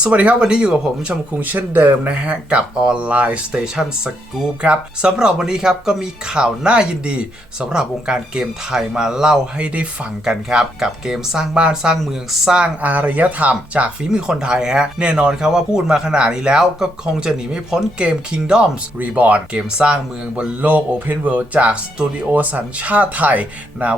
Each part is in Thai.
สวัสดีครับ วันนี้อยู่กับผมชมคุงเช่นเดิมนะฮะ กับออนไลน์สเตชันสกู๊ปครับสำหรับวันนี้ครับ ก็มีข่าวน่ายินดีสำหรับวงการเกมไทยมาเล่าให้ได้ฟังกันครับ กับเกมสร้างบ้านสร้างเมืองสร้างอารยธรรม จากฝีมือคนไทยฮะ แน่นอนครับว่าพูดมาขนาดนี้แล้วก็คงจะหนีไม่พ้นเกม Kingdoms Reborn เกมสร้างเมืองบนโลก Open World จากสตูดิโอสัญชาติไทยนาม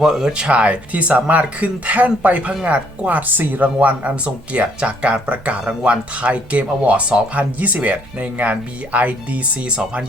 ว่า Earthshine ที่สามารถขึ้นแท่นไปพังงาดกวาด 4 รางวัลอันทรงเกียรติจากการประกาศรางวัลไทยเกมอวอร์ด2021 ในงาน BIDC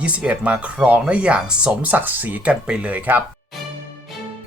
2021 มาครองได้อย่างสมศักดิ์ศรีกันไปเลยครับ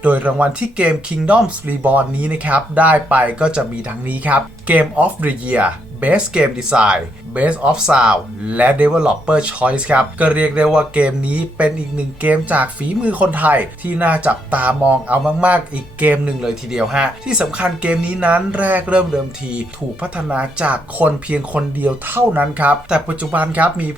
โดยรางวัลที่เกม Kingdoms Reborn นี้นะครับ ได้ไปก็จะมีทั้งนี้ครับ Game of the Year Best Game Design Best of Sound และ Developer Choice ครับ ก็เรียกได้ว่าเกมนี้เป็นอีกหนึ่งเกมจากฝีมือคนไทย ที่น่าจับตามองเอามาก ๆ อีกเกมหนึ่งเลยทีเดียวฮะ ที่สำคัญเกมนี้นั้นแรกเริ่มเดิมที ถูกพัฒนาจากคนเพียงคนเดียวเท่านั้นครับ แต่ปัจจุบันครับมี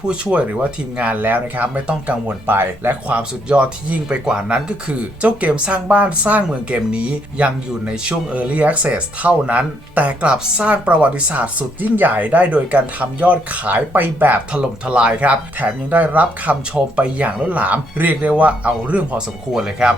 ผู้ช่วยหรือว่าทีมงานแล้วนะครับไม่ต้องกังวลไป และความสุดยอดที่ยิ่งไปกว่านั้นก็คือ เจ้าเกมสร้างบ้านสร้างเมืองเกมนี้ ยังอยู่ในช่วง Early Access เท่านั้น แต่กลับสร้างประวัติศาสตร์สุดยิ่งใหญ่ได้โดยการทำยอดขายไปแบบถล่มทลายครับ แถมยังได้รับคำชมไปอย่างล้นหลาม เรียกได้ว่าเอาเรื่องพอสมควรเลยครับ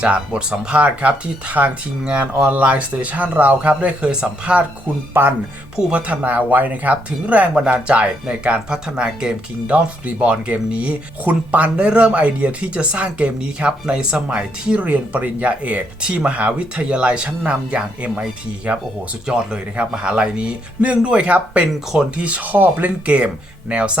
จากบทสัมภาษณ์ครับ ที่ทางทีมงานออนไลน์สเตชันเราครับ ได้เคยสัมภาษณ์คุณปัน ผู้พัฒนาไว้นะครับ ถึงแรงบันดาลใจในการพัฒนาเกม Kingdom Reborn เกมนี้ คุณปันได้เริ่มไอเดียที่จะสร้างเกมนี้ครับ ในสมัยที่เรียนปริญญาเอก ที่มหาวิทยาลัยชั้นนำอย่าง MIT ครับโอ้โหสุดยอดเลยนะครับมหาลัยนี้ เนื่องด้วยครับเป็นคนที่ชอบเล่นเกม แนวส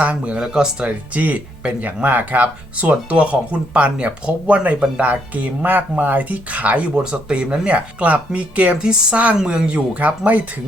ร้างเมืองแล้วก็ strategy เป็นอย่างมากครับ ส่วนตัวของคุณปันเนี่ยพบว่าในบรรดาเกมมากมายที่ขายอยู่บนสตรีมนั้นเนี่ยกลับมีเกมที่สร้างเมืองอยู่ครับไม่ถึง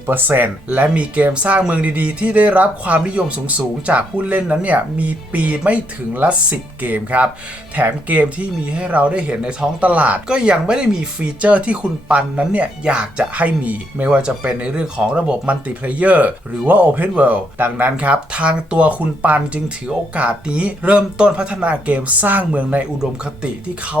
1%และมีเกมสร้างเมืองดีๆ ที่ได้รับความนิยมสูงๆ จากผู้เล่นนั้นเนี่ยมีปีไม่ถึงละ 10 เกมครับ แถมเกมที่มีให้เราได้เห็นในท้องตลาด ก็ยังไม่ได้มีฟีเจอร์ที่คุณปันนั้นเนี่ยอยากจะให้มี ไม่ว่าจะเป็นในเรื่องของระบบมัลติเพลเยอร์หรือว่า Open World ดังนั้นครับทางตัวคุณปันจึงถือโอกาสนี้เริ่มต้นพัฒนาเกมสร้างเมืองในอุดมคติที่เขา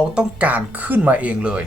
ต้องการขึ้นมาเองเลย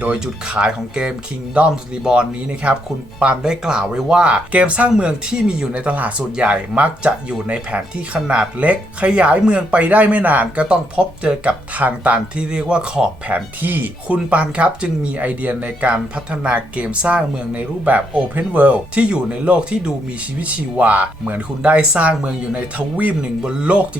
โดยจุดขายของเกม Kingdom Reborn นี้นะครับ คุณปันได้กล่าวไว้ว่า เกมสร้างเมืองที่มีอยู่ในตลาดส่วนใหญ่ มักจะอยู่ในแผนที่ขนาดเล็ก ขยายเมืองไปได้ไม่นาน ก็ต้องพบเจอกับทางตันที่เรียกว่าขอบแผนที่ คุณปันครับจึงมีไอเดียในการพัฒนาเกมสร้างเมืองในรูปแบบ Open World ที่อยู่ในโลกที่ดูมีชีวิตชีวา เหมือนคุณได้สร้างเมืองอยู่ในทวีปหนึ่งบนโลกจ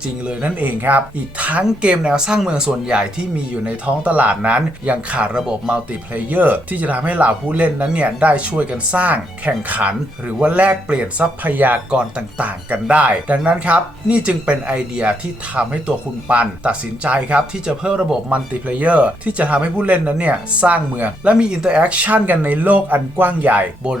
ริง ๆ เลยนั่นเองครับ อีกทั้งเกมแนวสร้างเมืองส่วนใหญ่ที่มีอยู่ในท้องตลาดนั้นยังขาดระบบมััลติเพลเยอร์ที่จะทำให้เหล่าผู้เล่นนั้นเนี่ยได้ช่วยกันสร้างแข่งขัน หรือว่าแลกเปลี่ยนทรัพยากรต่างๆ กันได้ ดังนั้นครับ นี่จึงเป็นไอเดียที่ทำให้ตัวคุณปัน ตัดสินใจครับ ที่จะเพิ่มระบบมัลติเพลเยอร์ที่จะทำให้ผู้เล่นนั้นเนี่ยสร้างเมือง และมีอินเตอร์แอคชั่นกันในโลกอันกว้างใหญ่ บน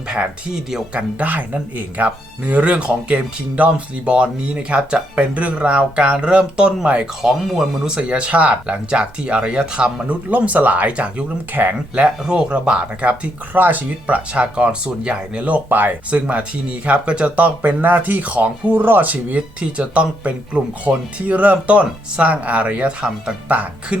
แผนที่เดียวกันได้นั่นเองครับ เนื้อเรื่องของเกม Kingdoms Reborn นี้นะครับจะเป็นเรื่องราวการเริ่มต้นใหม่ของมวลมนุษยชาติ หลังจากที่อารยธรรมมนุษย์ล่มสลายจากยุคน้ำแข็ง และโรคระบาดนะครับที่ฆ่าชีวิตประชากรส่วนใหญ่ในโลกไป ซึ่งมาที่นี้ครับก็จะต้องเป็นหน้าที่ของผู้รอดชีวิตที่จะต้องเป็นกลุ่มคนที่เริ่มต้นสร้างอารยธรรมต่างๆ ขึ้น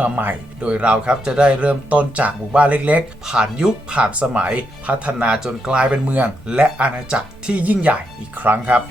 มาใหม่ โดยเราครับจะได้เริ่มต้นจากหมู่บ้านเล็ก ๆ ผ่านยุคผ่านสมัย พัฒนาจนกลายเป็นเมือง และอาณาจักรที่ยิ่งใหญ่อีกครั้งครับ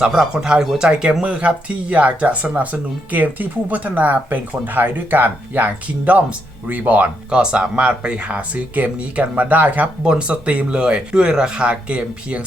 สำหรับคนไทยหัวใจเกมเมอร์ครับ ที่อยากจะสนับสนุนเกมที่ผู้พัฒนาเป็นคนไทยด้วยกันอย่าง Kingdoms Reborn ก็สามารถไปหาซื้อเกมนี้กันมาได้ครับ บนสตรีมเลยด้วยราคาเกมเพียง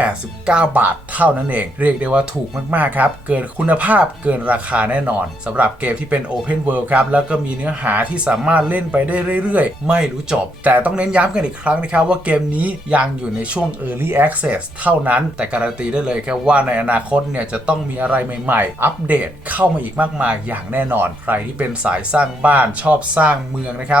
289 บาทเท่านั้นเอง เรียกได้ว่าถูกมากๆครับ เกินคุณภาพเกินราคาแน่นอนสำหรับเกมที่เป็น Open World ครับ แล้วก็มีเนื้อหาที่สามารถเล่นไปได้เรื่อยๆ ไม่รู้จบ แต่ต้องเน้นย้ำกันอีกครั้งนะครับ ว่าเกมนี้ยังอยู่ในช่วง Early Access เท่านั้น แต่การันตีได้เลยครับว่าในอนาคตเนี่ยจะต้องมีอะไรใหม่ ๆ อัปเดตเข้ามาอีกมากมายอย่างแน่นอน ใครที่เป็นสายสร้างบ้านชอบสร้างางเมืองนะครั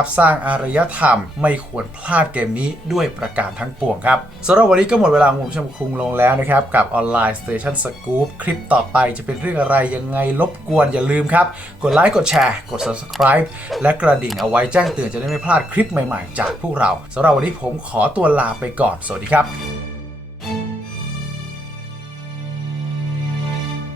บ สร้างอารยธรรม ไม่ควรพลาดเกมนี้ด้วยประการทั้งปวงครับสำหรับวันนี้ก็หมดเวลาของผมชมคุงลงแล้วนะครับ กับออนไลน์สเตชันสกู๊ปคลิปต่อไปจะเป็นเรื่องอะไรยังไงรบกวนอย่าลืมครับ กดไลค์กดแชร์ กด subscribe และกระดิ่งเอาไว้แจ้งเตือนจะได้ไม่พลาดคลิปใหม่ๆ จากพวกเราสำหรับวันนี้ผมขอตัวลาไปก่อนสวัสดีครับ